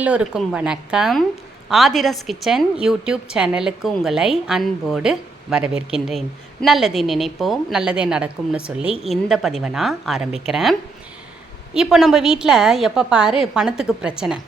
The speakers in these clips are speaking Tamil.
எல்லோருக்கும் வணக்கம். ஆதிரஸ் கிச்சன் யூடியூப் சேனலுக்கு உங்களை அன்போடு வரவேற்கின்றேன். நல்லதை நினைப்போம் நல்லதே நடக்கும்னு சொல்லி இந்த பதிவை நான் ஆரம்பிக்கிறேன். இப்போ நம்ம வீட்டில் எப்போ பாரு பணத்துக்கு பிரச்சனை.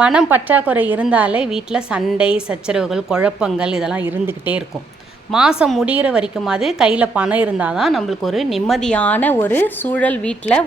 பணம் பற்றாக்குறை இருந்தாலே வீட்டில் சண்டை சச்சரவுகள் குழப்பங்கள் இதெல்லாம் இருந்துக்கிட்டே இருக்கும். மாதம் முடிகிற வரைக்குமாவது கையில் பணம் இருந்தால் தான் நம்மளுக்கு ஒரு நிம்மதியான ஒரு சூழல் வீட்டில்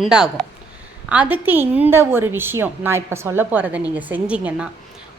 உண்டாகும். அதுக்கு இந்த ஒரு விஷயம் நான் இப்போ சொல்ல போகிறத நீங்கள் செஞ்சீங்கன்னா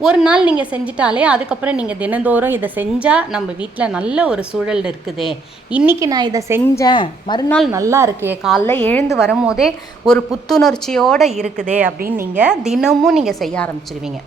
ஒரு நாள் நீங்கள் செஞ்சிட்டாலே அதுக்கப்புறம் நீங்கள் தினந்தோறும் இதை செஞ்சால் நம்ம வீட்டில் நல்ல ஒரு சூழல் இருக்குதே. இன்றைக்கி நான் இதை செஞ்சேன். மறுநாள் நல்லா இருக்கே. காலைல எழுந்து வரும்போதே ஒரு புத்துணர்ச்சியோடு இருக்குதே அப்படின்னு நீங்கள் தினமும் நீங்கள் செய்ய ஆரம்பிச்சிருவீங்க.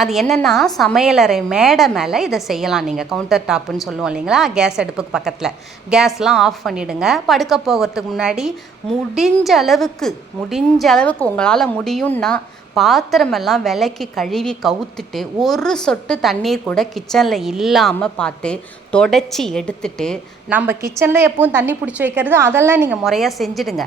அது என்னென்னா சமையலறை மேடை மேலே இதை செய்யலாம். நீங்கள் கவுண்டர் டாப்புன்னு சொல்லுவோம் இல்லைங்களா? கேஸ் அடுப்புக்கு பக்கத்தில். கேஸ்லாம் ஆஃப் பண்ணிவிடுங்க படுக்க போகிறதுக்கு முன்னாடி முடிஞ்ச அளவுக்கு முடிஞ்ச அளவுக்கு உங்களால் முடியும்னா பாத்திரமெல்லாம் விலைக்கு கழுவி கவுத்துட்டு ஒரு சொட்டு தண்ணீர் கூட கிச்சனில் இல்லாமல் பார்த்து தொடச்சி எடுத்துட்டு நம்ம கிச்சனில் எப்பவும் தண்ணி பிடிச்சி வைக்கிறது அதெல்லாம் நீங்கள் முறையாக செஞ்சுடுங்க.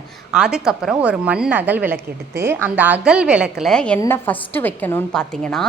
அதுக்கப்புறம் ஒரு மண் அகல் விளக்கு எடுத்து அந்த அகல் விளக்கில் என்ன ஃபஸ்ட்டு வைக்கணும்னு பார்த்தீங்கன்னா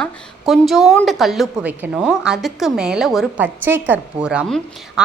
கொஞ்சோண்டு கல்லுப்பு வைக்கணும். அதுக்கு மேலே ஒரு பச்சை கற்பூரம்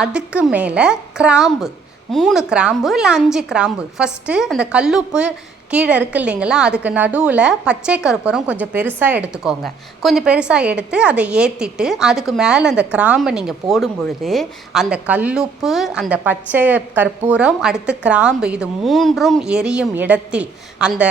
அதுக்கு மேலே கிராம்பு மூணு கிராம்பு இல்லை அஞ்சு கிராம்பு. ஃபஸ்ட்டு அந்த கல்லுப்பு கீழே இருக்கு இல்லைங்களா? அதுக்கு நடுவில் பச்சை கருப்பரம் கொஞ்சம் பெருசாக எடுத்துக்கோங்க. கொஞ்சம் பெருசாக எடுத்து அதை ஏற்றிட்டு அதுக்கு மேலே அந்த கிராம்பை நீங்கள் போடும் பொழுது அந்த கல்லுப்பு அந்த பச்சை கற்பூரம் அடுத்து கிராம்பு இது மூன்றும் எரியும் இடத்தில். அந்த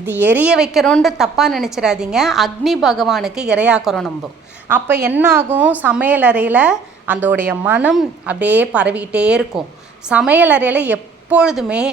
இது எரிய வைக்கிறோன்ட்டு தப்பாக நினச்சிடாதீங்க. அக்னி பகவானுக்கு இரையாக்குறோம் நம்ம. அப்போ என்ன ஆகும் சமையலறையில் அதோடைய மனம் அப்படியே பரவிக்கிட்டே இருக்கும். சமையலறையில் எப்பொழுதுமே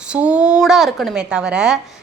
சூடாக இருக்கணுமே தவிர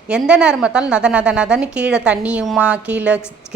எந்த நேரம் பார்த்தாலும் நத நத நதன்னு கீழே தண்ணியுமா கீழே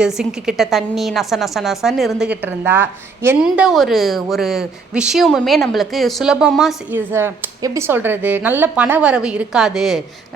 சிங்க்கு கிட்ட தண்ணி நச நச நசன்னு இருந்துக்கிட்டு இருந்தால் எந்த ஒரு ஒரு விஷயமுமே நம்மளுக்கு சுலபமாக எப்படி சொல்கிறது நல்ல பண வரவு இருக்காது.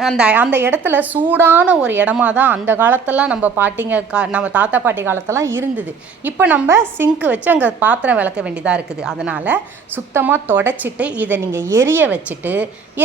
அந்த அந்த இடத்துல சூடான ஒரு இடமா தான் அந்த காலத்தெல்லாம் நம்ம பாட்டிங்க கா நம்ம தாத்தா பாட்டி காலத்தெல்லாம் இருந்தது. இப்போ நம்ம சிங்க்கு வச்சு அங்கே பாத்திரம் விளக்க வேண்டியதாக இருக்குது. அதனால் சுத்தமாக தொடச்சிட்டு இதை நீங்கள் எரிய வச்சுட்டு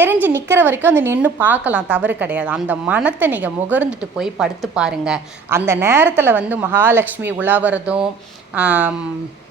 எரிஞ்சு நிற்கிற வரைக்கும் அந்த நின்று பார்க்கலாம். தவறு கிடையாது. அந்த மனத்தை நீங்கள் முகர்ந்துட்டு போய் படுத்து பாருங்கள் அந்த நேரத்தில் வந்து மகாலட்சுமி உலா வரதும்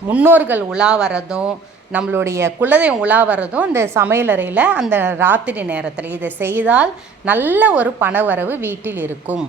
முன்னோர்கள் உலா வரதும் நம்மளுடைய குலதெய்வம் உலா வர்றதும் இந்த சமையலறையில் அந்த ராத்திரி நேரத்தில். இதை செய்தால் நல்ல ஒரு பணவரவு வீட்டில் இருக்கும்.